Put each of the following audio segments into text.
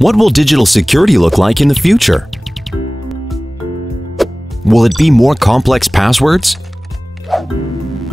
What will digital security look like in the future? Will it be more complex passwords?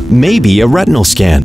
Maybe a retinal scan.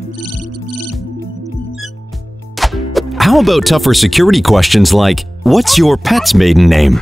How about tougher security questions like, what's your pet's maiden name?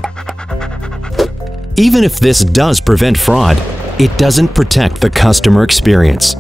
Even if this does prevent fraud, it doesn't protect the customer experience.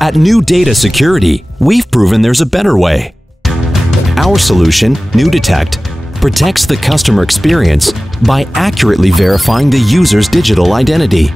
At NuData Security, we've proven there's a better way. Our solution, NuDetect, protects the customer experience by accurately verifying the user's digital identity.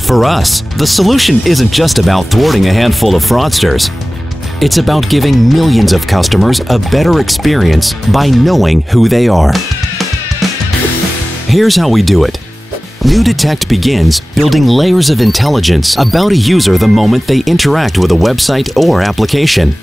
For us, the solution isn't just about thwarting a handful of fraudsters. It's about giving millions of customers a better experience by knowing who they are. Here's how we do it. NuDetect begins building layers of intelligence about a user the moment they interact with a website or application.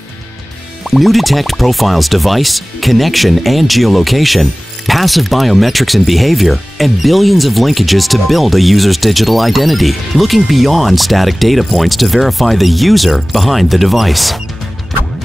NuDetect profiles device, connection, and geolocation, passive biometrics and behavior, and billions of linkages to build a user's digital identity, looking beyond static data points to verify the user behind the device.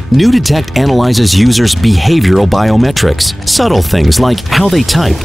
NuDetect analyzes users' behavioral biometrics, subtle things like how they type,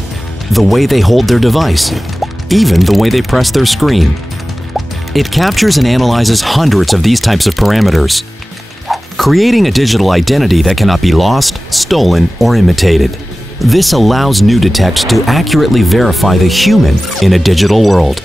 the way they hold their device, even the way they press their screen. It captures and analyzes hundreds of these types of parameters, creating a digital identity that cannot be lost, stolen, or imitated. This allows NuDetect to accurately verify the human in a digital world.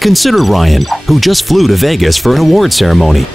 Consider Ryan, who just flew to Vegas for an award ceremony.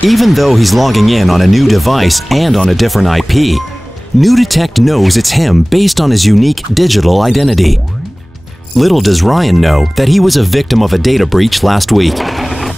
Even though he's logging in on a new device and on a different IP, NuDetect knows it's him based on his unique digital identity. Little does Ryan know that he was a victim of a data breach last week,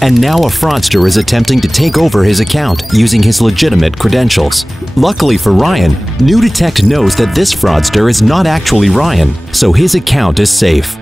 and now a fraudster is attempting to take over his account using his legitimate credentials. Luckily for Ryan, NuDetect knows that this fraudster is not actually Ryan, so his account is safe.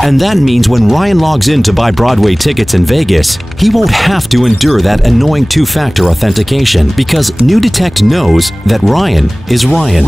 And that means when Ryan logs in to buy Broadway tickets in Vegas, he won't have to endure that annoying two-factor authentication because NuDetect knows that Ryan is Ryan.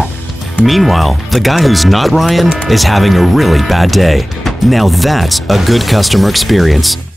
Meanwhile, the guy who's not Ryan is having a really bad day. Now that's a good customer experience.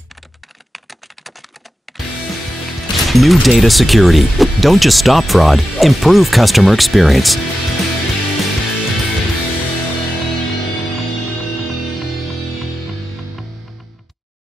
NuData Security. Don't just stop fraud, improve customer experience.